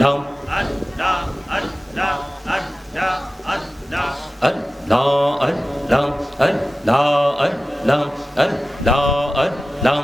লাম। আল্লাহ আল্লাহ আল্লাহ আল্লাহ আল্লাহ আল্লাহ আল্লাহ আল্লাহ আল্লাহ আল্লাহ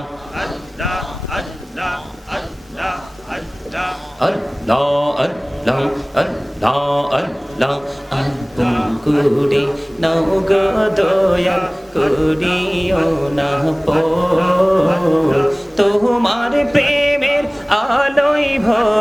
আল্লাহ আল্লাহ আল্লাহ আল্লাহ আল্লাহ আল্লাহ আল্লাহ আল্লাহ কুড়ি নৌ গদয়া কুড়িও না পো তোমার প্রে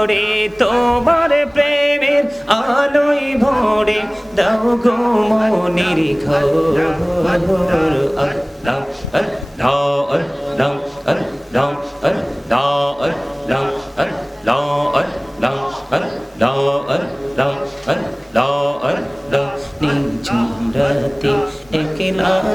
ঝরে তোমার প্রেমের আলোই ভরে দাও গো মনির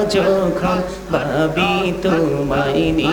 যখন ভাবি তোমায় নি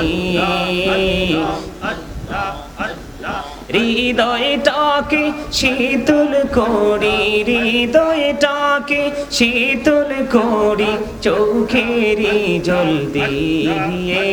হৃদয়টাকে শীতল করি হৃদয়টাকে শীতল করি চোখেরই জল দিয়ে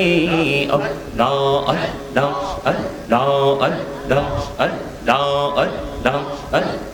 আল্লাহ আল্লাহ আল্লাহ আল্লাহ আল্লাহ আল্লাহ আল্লাহ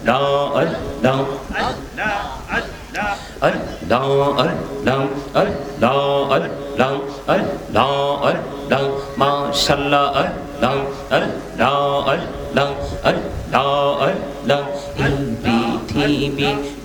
আল্লাহ Allah, Allah,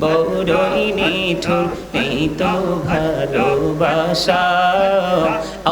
বড়ই নিঠুর, এই তো ভালোবাসা।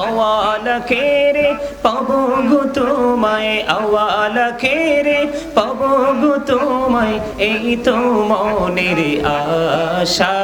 আওয়াল খেরে পাবো গো তোমায়, আওয়াল খেরে পাবো গো তোমায়, এই তো মনের আশা।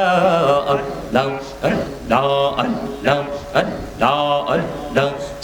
আল্লাহ আল্লাহ আল্লাহ আল্লাহ আল্লাহ।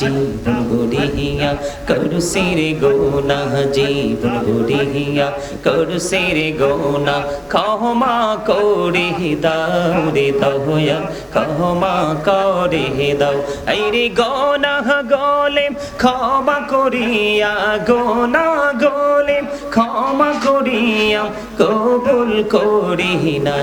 জীবন গড়িয়া করু সিরে গোনা জীবন গড়িয়া করু সিরে গোনা ক্ষমা করে দাও রে দয়া ক্ষমা করে দাও এই রে গোনা গলে ক্ষমা করিয়া গোনা গলে ক্ষমা করিয়া কবুল করি না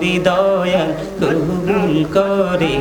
রে দয়া কবুল করে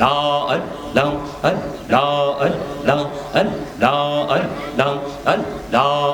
নাও Allah, Allah, Allah, Allah, Allah, Allah, Allah,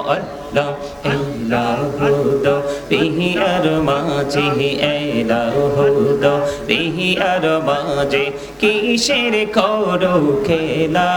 Allah, এলাহুদ বিহি আর মাঝে এলাহুদ বিহি আর মাঝে কিসের করো খেলা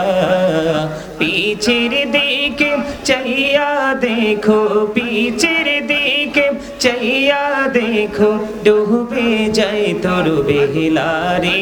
পিছের দিকে চাইয়া দেখো পিছের দিকে চাইয়া দেখো ডুবে যাই তোর বেহিলারে।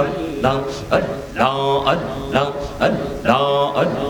আল্লাহ আল্লাহ আল্লাহ আল্লাহ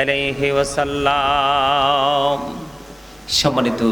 আলাইহি ওয়াসাল্লাম। সম্মানিত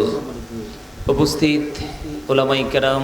উপস্থিত ওলামাই কেরাম,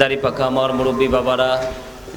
দাড়ি পাকা আমার মুরব্বী বাবারা,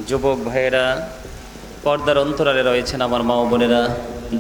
যুবক ভাইয়েরা, পর্দার অন্তরালে রয়েছেন আমার মা বোনেরা,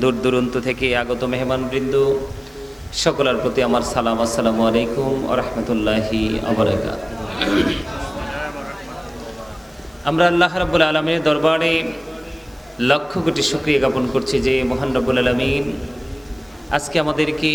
দূর দূরান্ত থেকে আগত মেহমান বৃন্দ সকলের প্রতি আমার সালাম, আসসালামু আলাইকুম ও রহমতুল্লাহি আবরাকা আমরা আল্লাহ রাব্বুল আলমের দরবারে লক্ষ কোটি শুক্রিয়া জ্ঞাপন করছি যে মহান রব্বুল আলমিন আজকে আমাদেরকে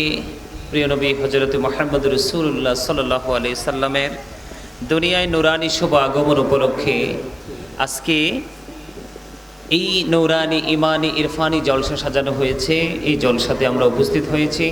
প্রিয় নবী হজরত মোহাম্মদ রসুল্লাহ সাল্লাহ আলি সাল্লামের দুনিয়ায় নুরানি শুভ আগমন উপলক্ষে আজকে এই নৌরানি ইমানি ইরফানি জলসা সাজানো হয়েছে। এই জলসাতে আমরা উপস্থিত হয়েছি।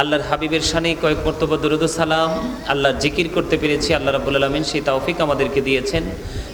আল্লাহর হাবিবের সানে কয়েক কর্তব্য দরুদ সালাম। আল্লাহর জিকির করতে পেরেছি। আল্লাহ রাবুল আলমিন সেই তৌফিক আমাদেরকে দিয়েছেন।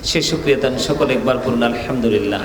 সে সুক্রিয়তান সকল একবার পড়ুন, আলহামদুলিল্লাহ।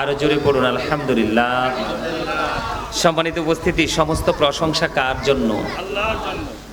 আরও জোরে পড়ুন, আলহামদুলিল্লাহ। সম্মানিত উপস্থিতি, সমস্ত প্রশংসা কার জন্য?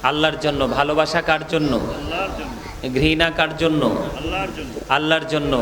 আল্লাহর জন্য। ভালোবাসা কার জন্য? ঘৃণা কার জন্য? আল্লাহর জন্য।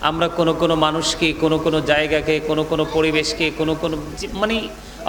আমরা কোনো কোনো মানুষকে, কোনো কোনো জায়গাকে, কোনো কোনো পরিবেশকে, কোনো কোনো মানে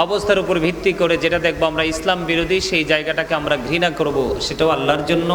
অবস্থার উপর ভিত্তি করে যেটা দেখব আমরা ইসলাম বিরোধী, সেই জায়গাটাকে আমরা ঘৃণা করব, সেটাও আল্লাহর জন্য।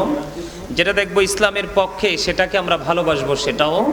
যেটা দেখব ইসলামের পক্ষে, সেটাকে আমরা ভালোবাসবো, সেটাও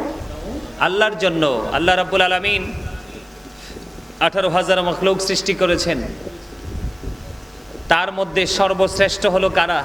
আল্লাহর জন্য। আল্লাহ রাব্বুল আলামিন আঠারো হাজার মখলুক সৃষ্টি করেছেন। তার মধ্যে সর্বশ্রেষ্ঠ হলো কারা?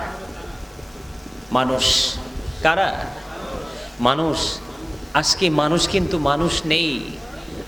মানুষ। কারা? মানুষ। আজকে মানুষ কিন্তু মানুষ নেই।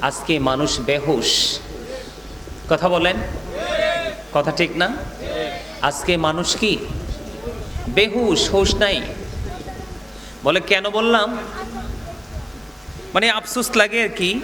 আজকে মানুষ বেহুশ। কথা বলেন। কথা ঠিক না? আজকে মানুষ কি? বেহুশ, হুশ নাই। বলে কেন বললাম? মানে আফসোস লাগে আর কি।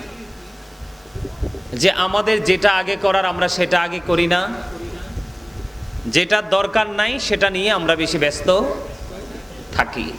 যে আমাদের যেটা আগে করার আমরা সেটা আগে করি না। যেটা দরকার নাই সেটা নিয়ে আমরা বেশি ব্যস্ত থাকি।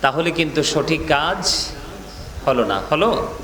তাহলে কিন্তু সঠিক কাজ হলো না। হলো?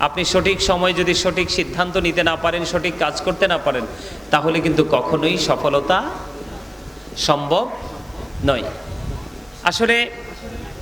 আপনি সঠিক সময় যদি সঠিক সিদ্ধান্ত নিতে না পারেন, সঠিক কাজ করতে না পারেন, তাহলে কিন্তু কখনোই সফলতা সম্ভব নয়। আসলে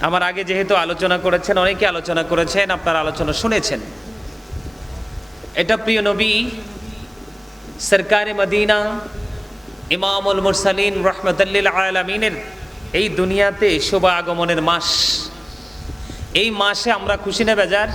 আমার আগে যেহেতু আলোচনা করেছেন, অনেকে আলোচনা করেছেন, আপনার আলোচনা শুনেছেন। এটা প্রিয় নবী, সরকারে মদিনা, ইমামুল মুরসালিন রহমতুল্লিল আলমিনের এই দুনিয়াতে শুভ আগমনের মাস। এই মাসে আমরা খুশি না বেজার?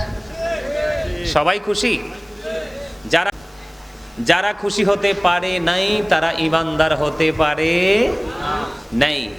সবাই খুশি? যারা যারা খুশি হতে পারে নাই, তারা ইমানদার হতে পারে নাই।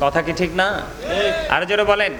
কথা কি ঠিক না? আর জোরে বলেন।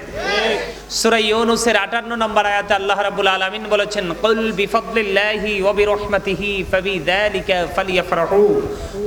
সূরা ইউনূসের 58 নম্বর আয়াতে আল্লাহ রাব্বুল আলামিন বলেছেন, কুল বিফাদলিল্লাহি ওয়া বিরহমাতিহি ফাবিযালিকা ফালইফরাহু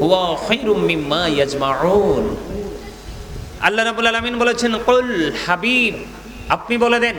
হুয়া খায়রুম মিম্মা ইয়াজমাউন। আল্লাহ রাব্বুল আলামিন বলেছেন, কুল হাবিব, আপনি বলে দেন,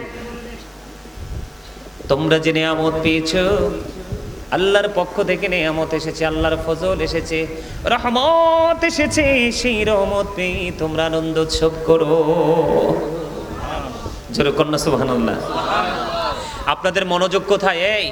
তোমরা যে নিয়ামত পেয়েছ, আল্লাহর পক্ষ থেকে নিয়ামত এসেছে, আল্লাহর ফজল এসেছে, রহমত এসেছে, সেই রহমত পেয়ে তোমরা আনন্দ উৎসব করো। জোরে কন্যা, সুবহানাল্লাহ। আপনাদের মনোযোগ কোথায়? এই,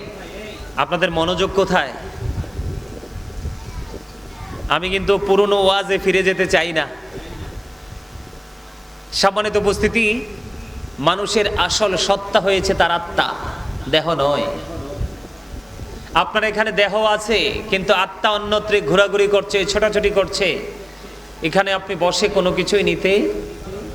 আপনাদের মনোযোগ কোথায়? আমি কিন্তু পুরনো ওয়াজে ফিরে যেতে চাই না। সম্মানিত উপস্থিতি, মানুষের আসল সত্তা হয়েছে তার আত্মা, দেহ নয়। আপনার এখানে দেহ আছে, কিন্তু আত্মা অন্যত্রে ঘোরাঘুরি করছে, ছোটাছুটি করছে। এখানে আপনি বসে কোনো কিছুই নিতে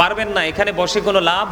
পারবেন না, এখানে বসে কোনো লাভ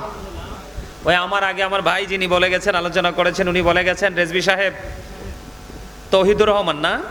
ওই আমার আগে আমার ভাই যিনি বলে গেছেন, আলোচনা করেছেন, উনি বলে গেছেন, রেজবি সাহেব, তহিদুর রহমান না?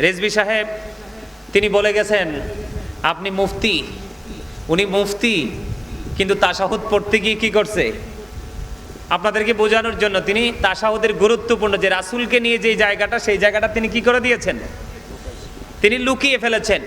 রেজবি সাহেব, তিনি বলে গেছেন, আপনি মুফতি, উনি মুফতি, কিন্তু তাসাহুদ পড়তে গিয়ে কি করছে? আপনাদেরকে বোঝানোর জন্য তিনি তাসাহুদের গুরুত্বপূর্ণ, যে রাসুলকে নিয়ে যে জায়গাটা, সেই জায়গাটা তিনি কি করে দিয়েছেন? তিনি লুকিয়ে ফেলেছেন।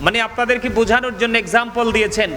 মানে আপনাদেরকে বোঝানোর জন্য এক্সাম্পল দিয়েছেন।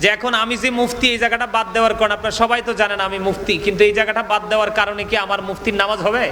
যে এখন আমি যে মুফতি, এই জায়গাটা বাদ দেওয়ার কারণ আপনারা সবাই তো জানেন আমি মুফতি, কিন্তু এই জায়গাটা বাদ দেওয়ার কারণে কি আমার মুফতির নামাজ হবে?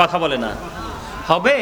কথা বলে না। হবে।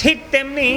ঠিক তেমনি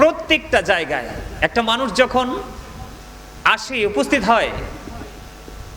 প্রত্যেকটা জায়গায় একটা মানুষ যখন আসে, উপস্থিত হয়,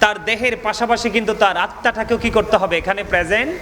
তার দেহের পাশাপাশি কিন্তু তার আত্মাটাকেও কি করতে হবে? এখানে প্রেজেন্ট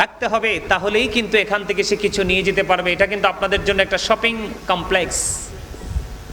রাখতে হবে। তাহলেই কিন্তু এখান থেকে সে কিছু নিয়ে যেতে পারবে। এটা কিন্তু আপনাদের জন্য একটা শপিং কমপ্লেক্স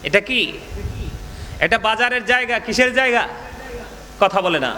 এটা কি? এটা বাজারের জায়গা, কিসের জায়গা? কথা বলে না।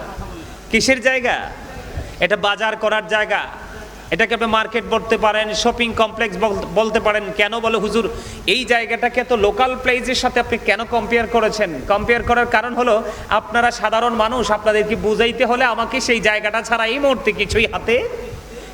কিসের জায়গা? এটা বাজার করার জায়গা। এটাকে আপনি মার্কেট বলতে পারেন, শপিং কমপ্লেক্স বলতে পারেন। কেন বলে হুজুর, এই জায়গাটাকে এত লোকাল প্লেসের সাথে আপনি কেন কম্পেয়ার করেছেন? কম্পেয়ার করার কারণ হলো, আপনারা সাধারণ মানুষ, আপনাদেরকে বুঝাইতে হলে আমাকে সেই জায়গাটা ছাড়া এই মুহূর্তে কিছুই হাতে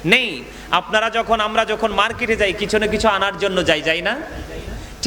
নেই। আপনারা যখন, আমরা যখন মার্কেটে যাই, কিছু না কিছু আনার জন্য যাই যাই না?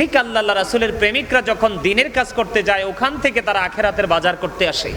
ঠিক আল্লাহ রাসুলের প্রেমিকরা যখন দিনের কাজ করতে যায়, ওখান থেকে তারা আখেরাতের বাজার করতে আসে।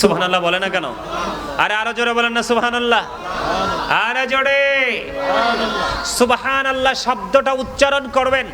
সুবহান বলে না কেন? আরে আরও জোরে বলেন না সুবহান আরে জোরে। সুবহান শব্দটা উচ্চারণ করবেন।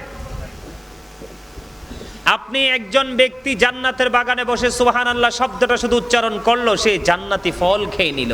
আপনি একজন ব্যক্তি জান্নাতের বাগানে বসে সুবহান আল্লাহ শব্দটা শুধু উচ্চারণ করল, সে জান্নাতি ফল খেয়ে নিল।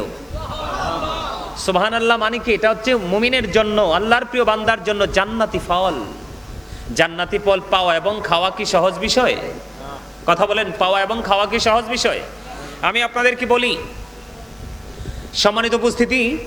সুবহান আল্লাহ মানে কি? এটা হচ্ছে মুমিনের জন্য, আল্লাহর প্রিয় বান্দার জন্য জান্নাতি ফল। জান্নাতি ফল পাওয়া এবং খাওয়া কি সহজ বিষয়? কথা বলেন, পাওয়া এবং খাওয়া কি সহজ বিষয়? আমি আপনাদেরকে বলি, সম্মানিত উপস্থিতি,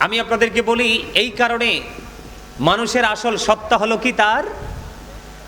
আমি আপনাদেরকে বলি, এই কারণে মানুষের আসল সত্তা হলো কি তার?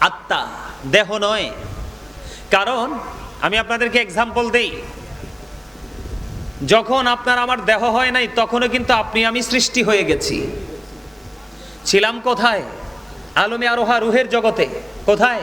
আত্মা, দেহ নয়। কারণ, আমি আপনাদেরকে এক্সাম্পল দেই। যখন আপনার আমার দেহ হয় নাই, তখনও কিন্তু আপনি আমি সৃষ্টি হয়ে গেছি। ছিলাম কোথায়? আলমে আরোহা রুহের জগতে, কোথায়?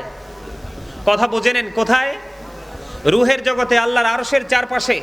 কথা বুঝে নেন, কোথায়? রুহের জগতে, আল্লাহর আরসের চারপাশে।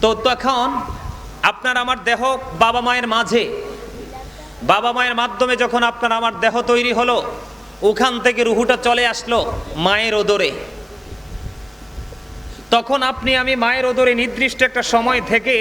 তো তখন আপনার আমার দেহ বাবা মায়ের মাঝে। বাবা মায়ের মাধ্যমে যখন আপনার আমার দেহ তৈরি হলো, ওখান থেকে রুহুটা চলে আসলো মায়ের ওদরে। তখন আপনি আমি মায়ের ওদরে নির্দিষ্ট একটা সময় থেকে,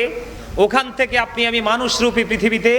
ওখান থেকে আপনি আমি মানুষরূপী পৃথিবীতে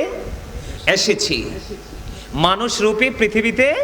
এসেছি। মানুষ রূপী পৃথিবীতে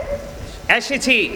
এসেছি।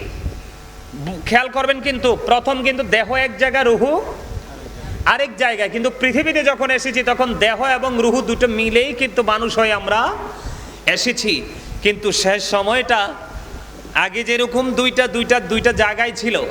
খেয়াল করবেন কিন্তু, প্রথম কিন্তু দেহ এক জায়গা, রুহু আরেক জায়গায়। কিন্তু পৃথিবীতে যখন এসেছি, তখন দেহ এবং রুহু দুটো মিলেই কিন্তু মানুষ হয়ে আমরা এসেছি। কিন্তু শেষ সময়টা আগে যেরকম দুইটা দুইটা দুইটা জায়গায় ছিল,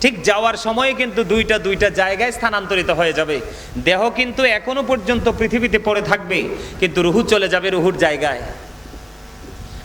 ঠিক যাওয়ার সময় কিন্তু দুইটা দুইটা জায়গায় স্থানান্তরিত হয়ে যাবে। দেহ কিন্তু এখনও পর্যন্ত পৃথিবীতে পড়ে থাকবে, কিন্তু রুহু চলে যাবে রুহুর জায়গায়।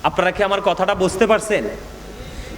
আপনারা কি আমার কথাটা বুঝতে পারছেন?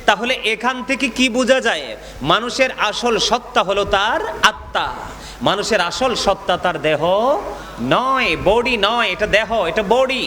তাহলে এখান থেকে কি বোঝা যায়? মানুষের আসল সত্তা হলো তার আত্মা। মানুষের আসল সত্তা তার দেহ নয় বডি নয়, এটা দেহ, এটা বডি